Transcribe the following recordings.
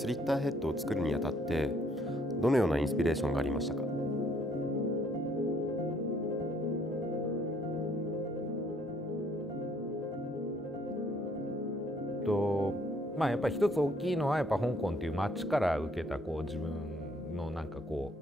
スリッターヘッドを作るにあたってどのようなインスピレーションがありましたか？とまあやっぱり一つ大きいのはやっぱ香港っていう街から受けたこう自分のなんかこ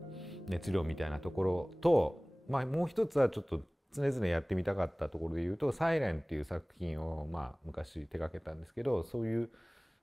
う熱量みたいなところと、まあ、もう一つはちょっと常々やってみたかったところで言うと「サイレンっていう作品をまあ昔手がけたんですけどそういう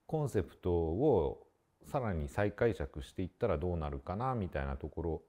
コンセプトをさらに再解釈していったらどうなるかなみたいなところ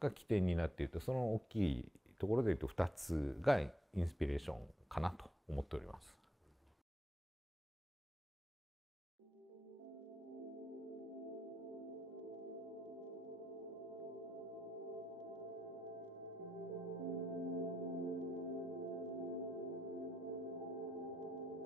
が起点になっているとその大きいところで言うと2つがインスピレーションかなと思っております。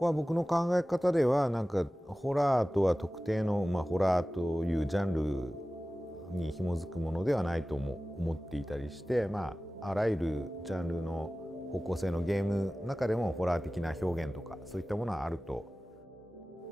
こは僕の考え方ではなんかホラーとは特定の、まあ、ホラーというジャンルに紐づくものではないと思っていたりして、まあ、あらゆるジャンルの方向性のゲームの中でもホラー的な表現とかそういったものはあると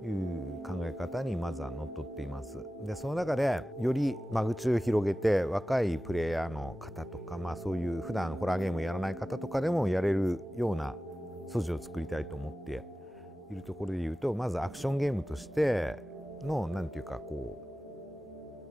いう考え方にまずはのっとっています。でその中でより間口を広げて若いプレイヤーの方とか、まあ、そういう普段ホラーゲームをやらない方とかでもやれるような素地を作りたいと思っているところで言うとまずアクションゲームとしての何て言うかこ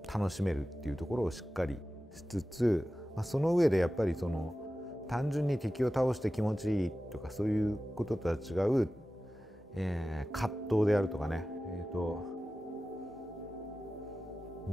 う楽しめるっていうところをしっかりしつつ、まあ、その上でやっぱりその単純に敵を倒して気持ちいいとかそういうこととは違う、えー、葛藤であるとかね、えーと、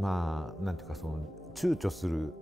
まあなんていうかその躊躇する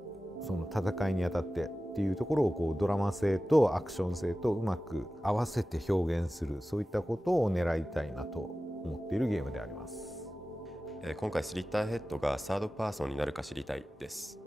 その戦いにあたってっていうところをこうドラマ性とアクション性とうまく合わせて表現するそういったことを狙いたいなと思っているゲームであります。今回スリッターヘッドがサードパーソンになるか知りたいです。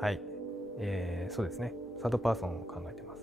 はい、えー、そうですね。サードパーソンを考えてます。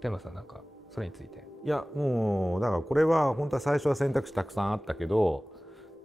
テーマさんなんかそれについて。いやもうだからこれは本当は最初は選択肢たくさんあったけど、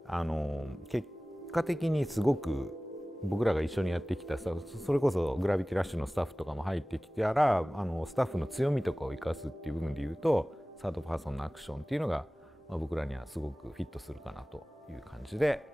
あの結果的にすごく僕らが一緒にやってきたそれこそグラビティラッシュのスタッフとかも入ってきたらあのスタッフの強みとかを生かすっていう部分で言うとサードパーソンのアクションっていうのが、まあ、僕らにはすごくフィットするかなという感じで、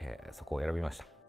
えー、そこを選びました。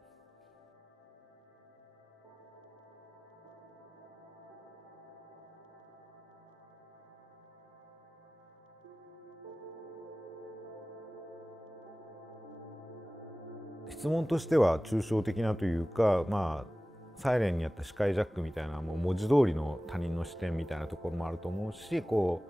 質問としては抽象的なというかまあサイレンにあったスカイジャックみたいなもう文字通りの他人の視点みたいなところもあると思うしこ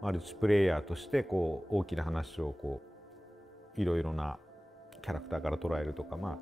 うマルチプレイヤーとしてこう大きな話をこういろいろなキャラクターから捉えるとか、まあ、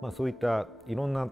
まあそういったいろんな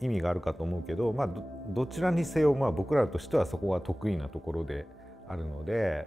意味があるかと思うけど、まあ、どちらにせよまあ僕らとしてはそこは得意なところであるので、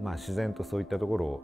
まあ、自然とそういったところを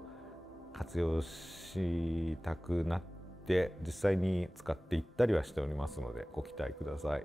活用したくなってて実際に使っていったりはしておりますのでご期待ください。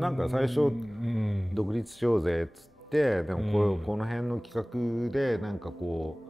なんか最初独立しようぜっつってでもここの辺の企画でなんかこう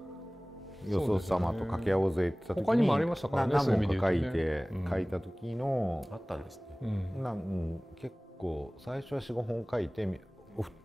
よそ様と掛け合おうぜって言った時に他にもありましたからね何本か書いて、書いた時のあったんですね、なうん、結構最初は45本書いて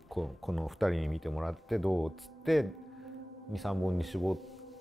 ここの2人に見てもらってどうっつって23本に絞っ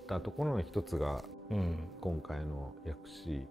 たところの一つが、今回の薬師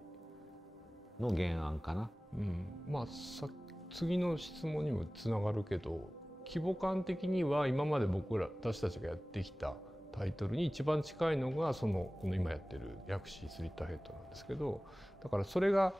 の原案かな。うん、まあさ次の質問にもつながるけど規模感的には今まで僕ら私たちがやってきたタイトルに一番近いのがそのこの今やってる薬師スリッターヘッドなんですけどだからそれが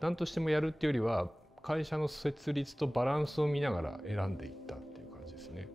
何としてもやるっていうよりは会社の設立とバランスを見ながら選んでいったっていう感じですね。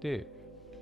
で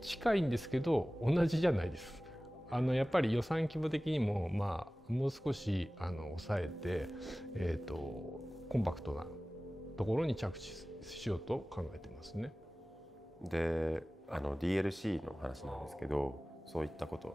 近いんですけど同じじゃないです。あのやっぱり予算規模的にもまあもう少しあの抑えて、えーと、とコンパクトなところに着地しようと考えてますね。であの DLC の話なんですけどそういったことは。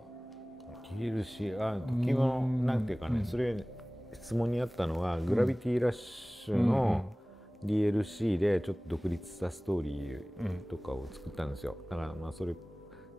DLC あ時もなんていうかねそれ質問にあったのは、グラビティラッシュの DLC でちょっと独立したストーリーとかを作ったんですよ。だからまあそれ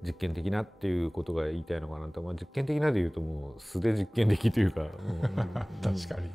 実験的なっていうことが言いたいのかなと、まあ、実験的なで言うともう素で実験的というか。確かにね。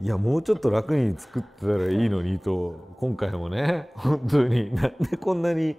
いやもうちょっと楽に作ってたらいいのにと今回もね本当に。なんでこんなに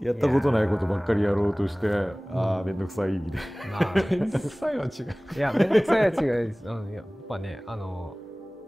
やったことないことばっかりやろうとしてああ面倒くさいみたいまあ。面倒くさいは違う。いや面倒くさいは違いですうんやっぱねあの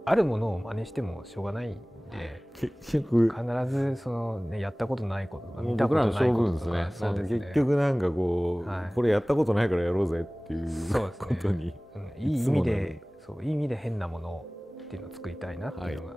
あるものを真似してもしょうがないんで結局必ずその、ね、やったことないこととか見たことないこ勝負ですね。ととかそうですね。結局なんかこう、はい。これやったことないからやろうぜっていうそうですね。ことにうんいい意味で。そういい意味で変なものっていうのを作りたいなっていうのが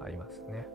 ありますね。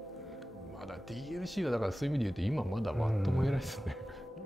まだ DLC はだからそういう意味で言うと今まだまっとも言えないですね、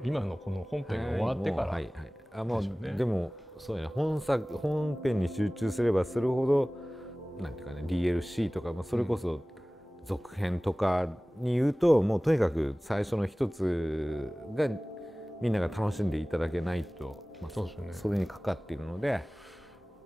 今のこの本編が終わってから、はいはいはい。あもうでもそうやね本作本編に集中すればするほどなんていうかね DLC とか、まあ、それこそ続編とかに言うと、もうとにかく最初の一つがみんなが楽しんでいただけないと、まあ、そうですよね。それにかかっているので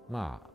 まあ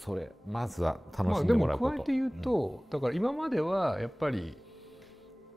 それまずは楽まあでもしんでもらうこと、加えて言うと、だから今まではやっぱり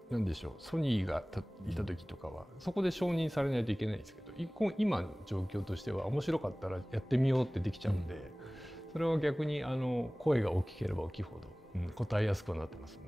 なんでしょうソニーがたいた時とかはそこで承認されないといけないんですけど今の状況としては面白かったらやってみようってできちゃうんで、それは逆にあの声が大きければ大きいほど、うん、答えやすくはなってますね。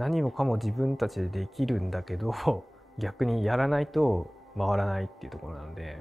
何もかも自分たちでできるんだけど 逆にやらないと回らないっていうところなので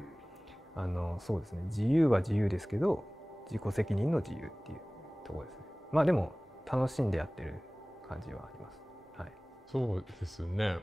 あのそうですね。自由は自由ですけど自己責任の自由っていうところですね。まあでも楽しんでやってる感じはあります。はい。そうですね。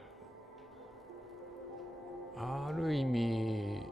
ある意味、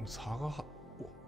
うん、差が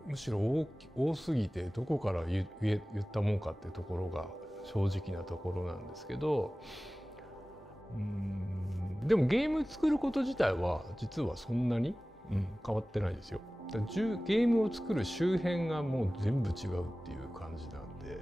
むしろ大き多すぎてどこから言言ったもんかってところが正直なところなんですけどうんでもゲーム作ること自体は実はそんなに、うん、変わってないですよ。だゲームを作る周辺がもう全部違うっていう感じなんで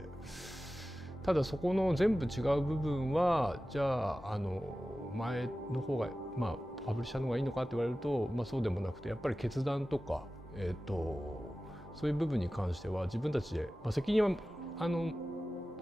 ただそこの全部違う部分はじゃああの前の方がまあパブリッシャーの方がいいのかって言われると、まあ、そうでもなくてやっぱり決断とか、えー、とそういう部分に関しては自分たちで、まあ、責任はあの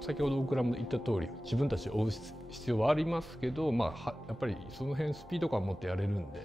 先ほど大倉も言った通り自分たちで負う必要はありますけど、まあ、やっぱりその辺スピード感を持ってやれるんで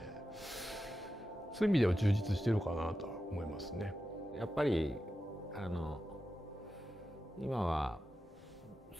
そういう意味では充実してるかなと思いますね。やっぱりあの今は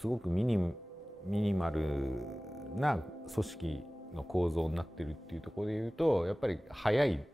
すごくミニミニマルな組織の構造になってるっていうところで言うとやっぱり早い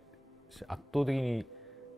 圧倒的に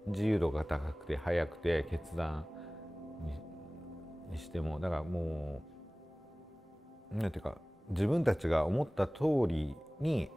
自由度が高くて早くて決断にしてもだからもうなんていうか自分たちが思った通りに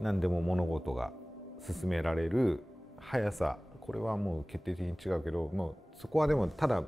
何でも物事が進められる速さこれはもう決定的に違うけどもうそこはでもただ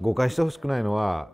誤解してほしくないのは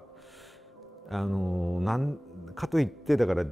あのなんかといってだから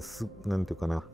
すなんていうかな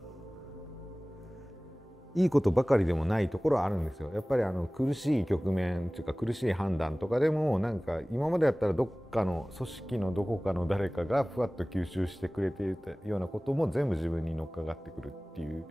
いいことばかりでもないところあるんですよ。やっぱりあの苦しい局面というか苦しい判断とかでもなんか今までやったらどっかの組織のどこかの誰かがふわっと吸収してくれていたようなことも全部自分に乗っかかってくるっていう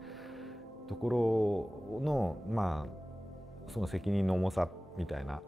ところのまあその責任の重さみたいな、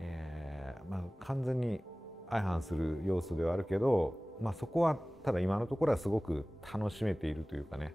えーまあ、完全に相反する要素ではあるけど、まあ、そこはただ今のところはすごく楽しめているというかね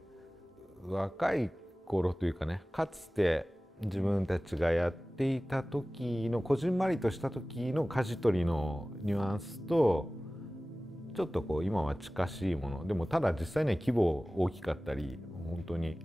若い頃というかねかつて自分たちがやっていた時のこじんまりとした時の舵取りのニュアンスとちょっとこう今は近しいものでもただ実際には規模大きかったり本当に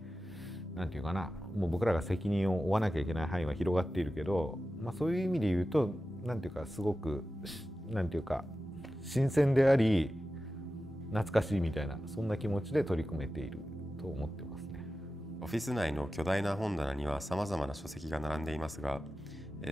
何て言うかなもう僕らが責任を負わなきゃいけない範囲は広がっているけど、まあ、そういう意味で言うと何て言うかすごく何て言うか新鮮であり懐かしいみたいなそんな気持ちで取り組めていると思ってます。オフィス内の巨大な本棚にはさまざまな書籍が並んでいますが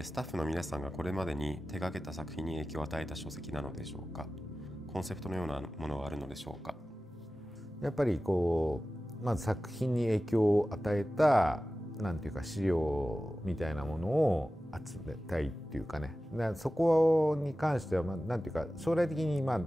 スタッフの皆さんがこれまでに手掛けた作品に影響を与えた書籍なのでしょうか？コンセプトのようなものはあるのでしょうか？やっぱりこうまず作品に影響を与えたなんていうか資料みたいなものを集めたいっていうかね。そこに関してはまあなんていうか将来的にまあ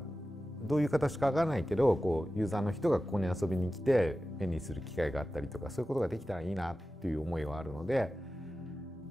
どういう形かわからないけどこうユーザーの人がここに遊びに来て便利にする機会があったりとかそういうことができたらいいなっていう思いはあるので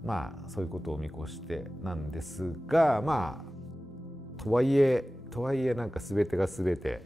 まあそういうことを見越してなんですがまあとはいえとはいえなんか全てが全て、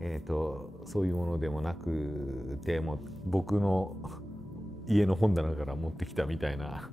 えーと、そういうものでもなくても僕の 家の本棚から持ってきたみたいな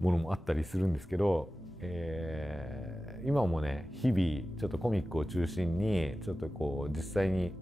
ものもあったりするんですけど、えー、今もね日々ちょっとコミックを中心にちょっとこう実際に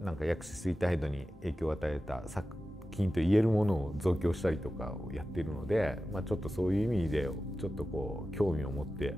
なんか薬師スイートヘッドに影響を与えた作品と言えるものを増強したりとかをやっているので、まあ、ちょっとそういう意味でちょっとこう興味を持って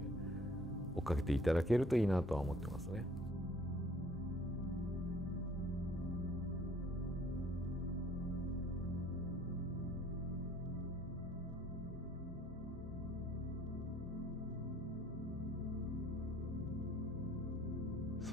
追っかけていただけるといいなとは思ってます。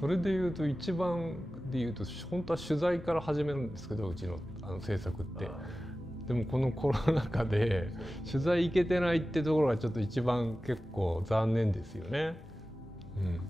それでいうと一番でいうと本当は取材から始めるんですけどうちのあの制作って。でもこのコロナ禍で取材行けてないってところがちょっと一番結構残念ですよね。うん、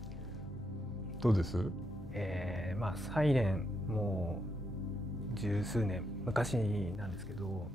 どうです、えー、まあサイレンもう十数年昔なんですけど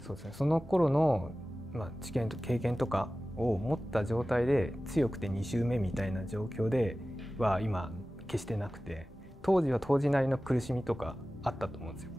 そうですねその頃のまあ知見と経験とかを持った状態で強くて2周目みたいな状況では今決してなくて当時は当時なりの苦しみとかあったと思うんですよ。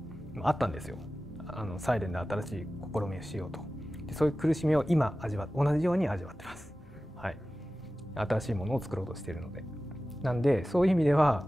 あったんですよ。あのサイレンで新しい試みをしようとでそういう苦しみを今味わ同じように味わってます。はい、新しいものを作ろうとしているのでなんでそういう意味では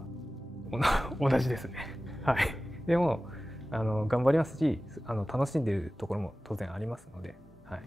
同じですね。はい、でもあの頑張りますしあの楽しんでいるところも当然ありますので、はい、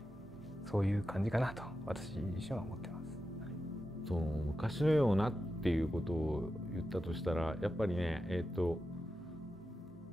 そういう感じかなと私自身は思ってます。そう昔のようなっていうことを言ったとしたらやっぱりねえっ、ー、と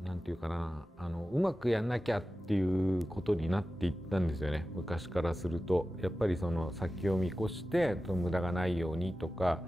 何て言うかなあのうまくやんなきゃっていうことになっていったんですよね。昔からすると。やっぱりその先を見越して無駄がないようにとか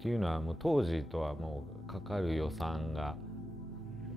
っていうのはもう当時とはもうかかる予算が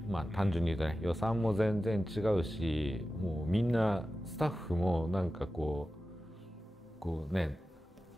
まあ単純に言うとね予算も全然違うしもうみんなスタッフもなんかこうこうね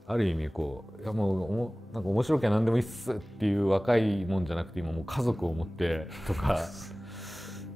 ある意味こういやもうおもなんか面白きゃ何でもいいっすっていう若いもんじゃなくて今もう家族を持ってとか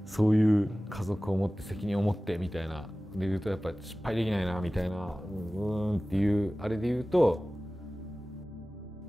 そういう家族を持って責任を持ってみたいな。で言うとやっぱ失敗できないなみたいなうんっていうあれで言うと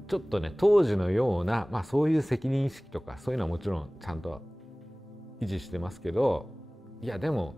ちょっとね当時のような、まあ、そういう責任意識とかそういうのはもちろんちゃんと維持してますけどいやでも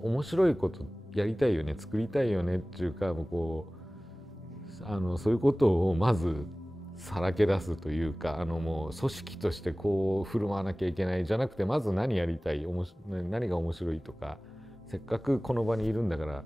面白いことやりたいよね作りたいよねっていうかもうこうあのそういうことをまずさらけ出すというかあのもう組織としてこう振る舞わなきゃいけないじゃなくてまず何やりたい何が面白いとかせっかくこの場にいるんだから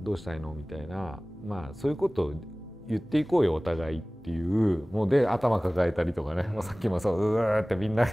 どうしたいのみたいなまあそういうことを言っていこうよお互いっていうもうで頭抱えたりとかね、もうさっきもそううーってみんな、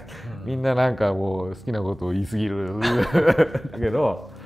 みんななんかもう好きなことを言い過ぎる。だけどこ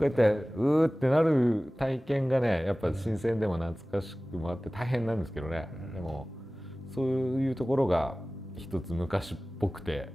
うやってうーってなる体験がねやっぱ新鮮でも懐かしくもあって大変なんですけどね、でもそういうところが一つ昔っぽくて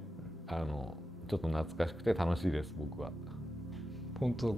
あのちょっと懐かしくて楽しいです僕は。本当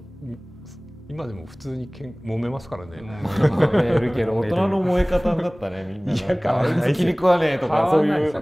今でも普通にけん揉めますからね。揉めるけど 大人の燃え方だったねみんな。いやかわいい。気に食わねえとかそういうなんか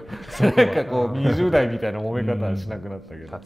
こう20代みたいな揉め方はしなくなったけど。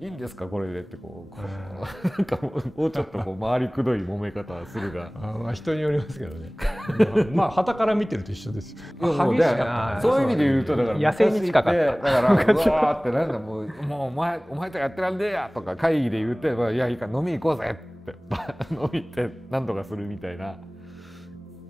いいんですかこれでってこうなんかもうちょっとこう回りくどい揉め方はするが。あまあ人によりますけどね。まあ旗から見てると一緒ですよ。激しかそういう意味で言うとだから野生に近かった。だからうわーってなんかもうもうお前お前とやってらんねえやとか会議で言っていやいいか飲み行こうぜって。って 飲みて何とかするみたいな。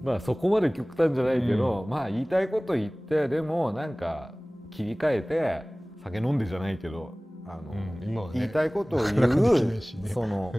まあそこまで極端じゃないけど、うん、まあ言いたいこと言ってでもなんか切り替えて酒飲んでじゃないけどあの、うんね、言いたいことを言う、ね、その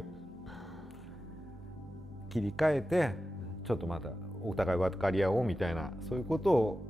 切り替えてちょっとまたお互い分かり合おうみたいなそういうこと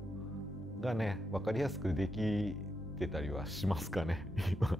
がね分かりやすくできてたりはしますかね今。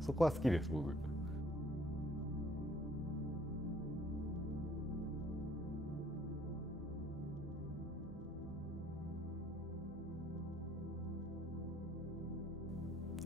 そこは好きです僕。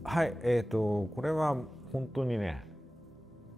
はいえーと、これは本当にね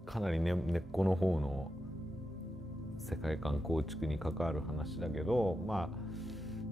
かなり、ね、根っこの方の世界観構築に関わる話だけどま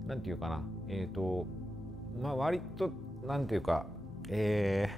あなんていうかなえっ、ー、とまあ割となんていうか、え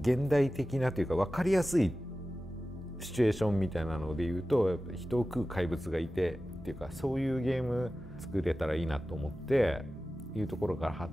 ー、現代的なというか分かりやすいシチュエーションみたいなので言うと人を食う怪物がいてっていうかそういうゲーム作れたらいいなと思っていうところから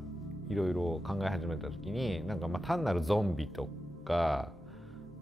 いろいろ考え始めた時になんかま単なるゾンビとか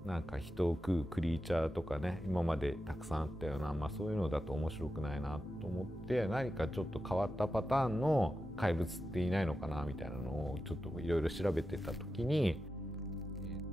なんか人を食うクリーチャーとかね今までたくさんあったような、まあ、そういうのだと面白くないなと思って何かちょっと変わったパターンの怪物っていないのかなみたいなのをちょっといろいろ調べてた時に、え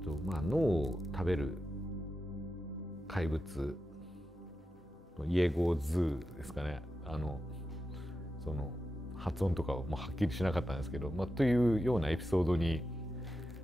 ーとまあ、脳を食べる怪物イエゴーズーですかね。あのその発音とかもはっきりしなかったんですけど、まあ、というようなエピソードに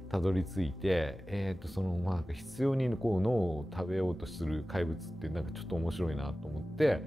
たどり着いて、えー、とそのまあ必要にこう脳を食べようとする怪物ってなんかちょっと面白いなと思って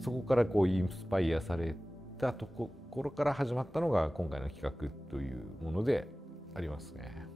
そこからこうインスパイアされたところから始まったのが今回の企画というものでありますね。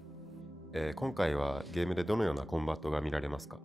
えー、今回はゲームでどのようなコンバットが見られますか？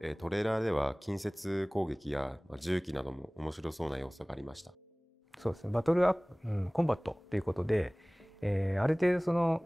えトレーラーでは近接攻撃や銃器なども面白そうな要素がありましたそうですねバトルアップ、うん、コンバットということで、えー、ある程度その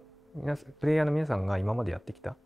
プレイヤーの皆さんが今までやってきた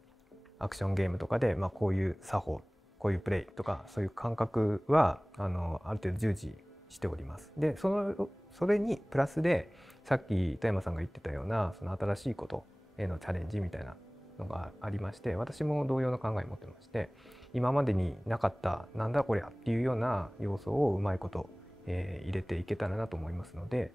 アクションゲームとかで、まあ、こういう作法こういうプレイとかそういう感覚はあのある程度従事しております。でそのそれにプラスでさっき富山さんが言ってたようなその新しいことへのチャレンジみたいなのがありまして私も同様の考え持ってまして今までになかったなんだこりゃっていうような要素をうまいこと、えー、入れていけたらなと思いますので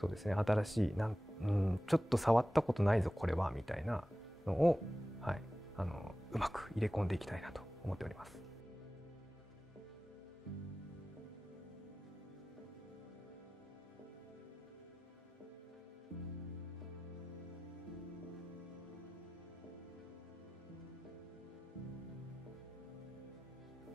そうですね新しいなんうんちょっと触ったことないぞこれはみたいなのを、はい、あのうまく入れ込んでいきたいなと思っております。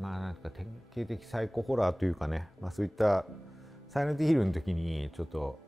まあなんか典型的サイコホラーというかね、まあ、そういったサイレントヒルの時にちょっと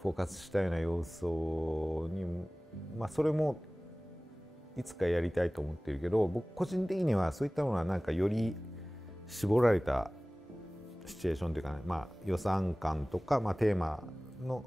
フォーカスしたような要素に、まあ、それもいつかやりたいと思ってるけど僕個人的にはそういったものはなんかより絞られたシチュエーションというかね、まあ、予算感とか、まあ、テーマの、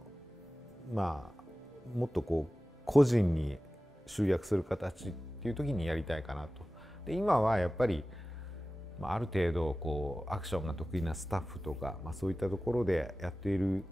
まあ、もっとこう個人に集約する形っていう時にやりたいかなと。で今はやっぱりまあ、る程度こうアクションが得意なスタッフとか、まあ、そういったところでやっている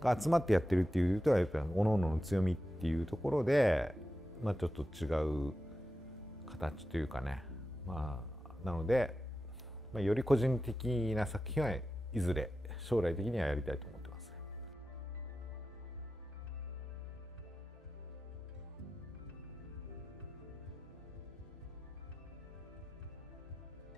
が集まってやってるっていうとはやっぱり各々の強みっていうところで、まあ、ちょっと違う形というかね、まあ、なので、まあ、より個人的な作品はいずれ将来的にはやりたいと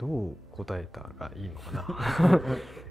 どう答えたらいいのかな？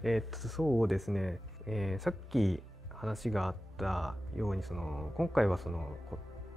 えっとそうですね、えー、さっき話があったようにその今回はその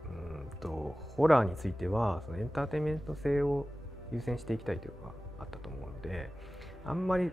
うんとホラーについてはそのエンターテインメント性を優先していきたいというかあったと思うのであんまり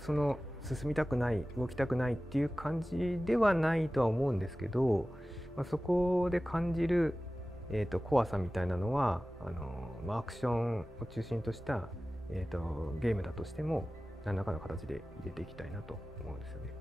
その進みたくない動きたくないっていう感じではないとは思うんですけど、まあ、そこで感じる、えーと怖さみたいなのはあの、まあ、アクションを中心としたえーと、ゲームだとしても何らかの形で入れていきたいなと思うんですよね。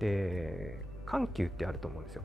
で緩急ってあると思うんですよ。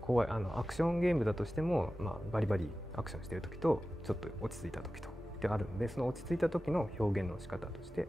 怖いあのアクションゲームだとしても、まあ、バリバリアクションしてる時とちょっと落ち着いた時とってあるのでその落ち着いた時の表現の仕方として、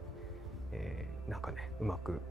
えー、なんかねうまく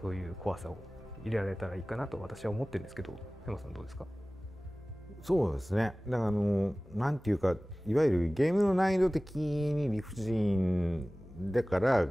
そういう怖さを入れられたらいいかなと私は思ってるんですけど山さんどうですか？そうですねだからあのなんていうかいわゆるゲームの難易度的に理不尽だから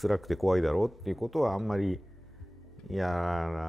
辛くて怖いだろうっていうことはあんまりや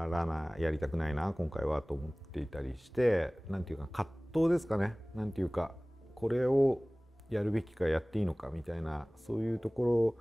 らなやりたくないな今回はと思っていたりしてなんていうか葛藤ですかねなんていうかこれをやるべきかやっていいのかみたいなそういうとこ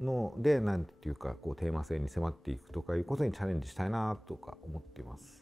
ろのでなんていうかこうテーマ性に迫っていくとかいうことにチャレンジしたいなとか思っています。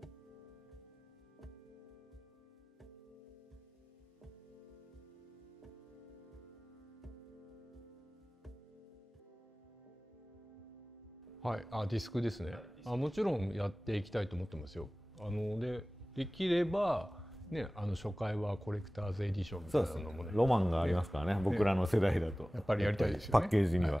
はい、あディスクですね。あもちろんやっていきたいと思ってますよ。あのでできればね、あの初回はコレクターズエディションみたいなのもね、ね、ロマンがありますからね、ね。僕らの世代だと。やっぱりやりたいですよね。パッケージには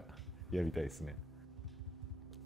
やりたいですね、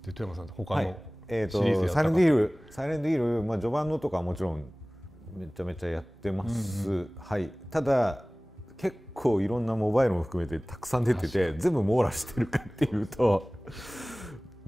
で富山さん他はい。の、えー、シリーズやったかと。サイレントヒールサイレントヒール、まあ、序盤のとかはもちろんめちゃめちゃやってます、はい、ただ結構いろんなモバイルも含めてたくさん出てて全部網羅してるかっていうと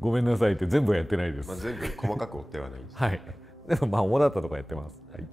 ごめんなさいって全部はやってないです、まあ、全部細かく追ってはない。んですはい。でもまあ主だったとかやってます、はい、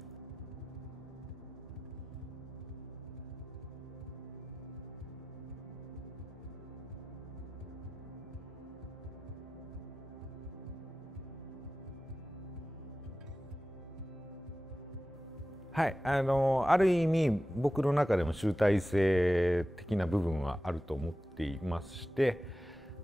はい、あのある意味僕の中でも集大成的な部分はあると思っていまして、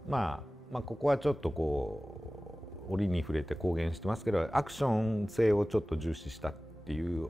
まあ、まあここはちょっとこう折に触れて公言してますけどアクション性をちょっと重視したっていう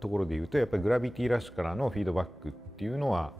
ところで言うとやっぱりグラビティラッシュからのフィードバックっていうのは、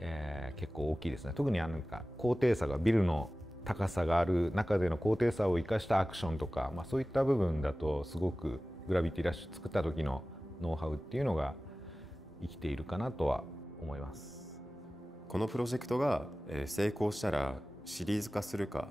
えー結構大きいですね特にあのなんか高低差がビルの高さがある中での高低差を生かしたアクションとか、まあ、そういった部分だとすごくグラビティラッシュ作った時のノウハウっていうのが生きているかなとは思います。このプロジェクトが、成功したらシリーズ化するか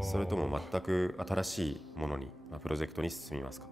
それとも全く新しいものに、まあ、プロジェクトに進みますか？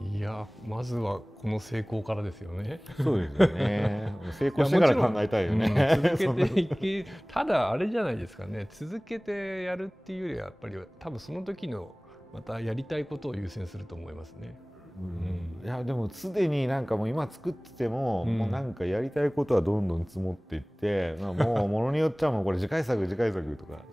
いやまずはこの成功からですよね。そうですよね。成功してから考えたいよね。うん 続けていけただあれじゃないですかね続けてやるっていうよりはやっぱり多分その時のまたやりたいことを優先すると思いますね。うん。いやでもすでになんかもう今作ってても、うん。もうなんかやりたいことはどんどん積もっていって、まあ、もうものによっちゃもうこれ次回作次回作とか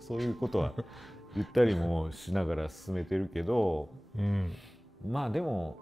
そういうことは言ったりもしながら進めてるけどうん、まあでも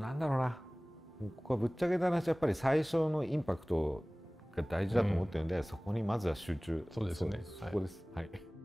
なんだろうな。ここはぶっちゃけた話やっぱり最初のインパクトが大事だと思ってるんで、そこにまずは集中。そうですね。はいそこです。はい